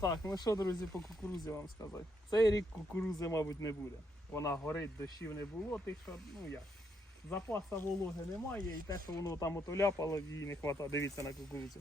Так, ну що, друзі, по кукурузі вам сказати. Цей рік кукурузи, мабуть, не буде. Вона горить, дощів не було, тих, що, ну як. Запаса вологи немає, і те, що воно там ото ляпало, їй не вистачає. Дивіться на кукурудзу.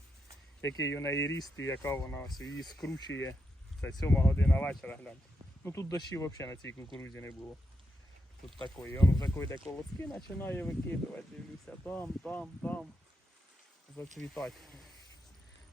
Який у неї ріст і яка вона ось її скручує. Це сьома година вечора, гляньте. Ну тут дощів взагалі на цій кукурузі не було. Тут такої. Він вже койде колоски починає викидувати, дивлюся, там, там, там. Зацвітати.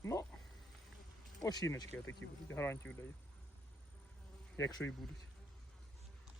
Ну, Ошіночки отакі будуть, гарантію даю. Якщо і будуть.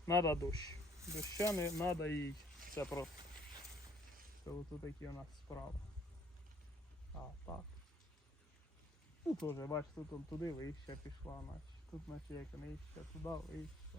Надо дощ. Доща не надо їй. Це просто. Це ось такі у нас справи. А, так. Ну теж, бачиш, тут он туди вище пішла, наче. Тут наче як нижче, туди вище.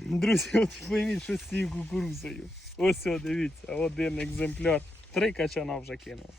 Друзі, от пойміть, що з цією кукурузою. Ось дивіться, один екземпляр. Три качана вже кинув.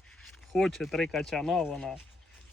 Хоче три качана вона.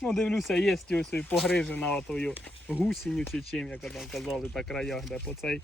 Ну, дивлюся, є ось і погрижена отою гусінню чи чим, як там казали, та краях, де по цей.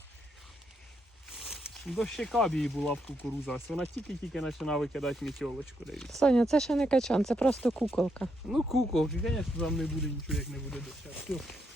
До б її була в кукуруза, вона тільки-тільки починає викидати мітьолочку, дивіться. Соня, це ще не качан, це просто куколка. Ну, куколки, звісно, там не буде нічого, як не буде. Все,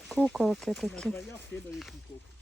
Куколки такі. краях кидаю куколки.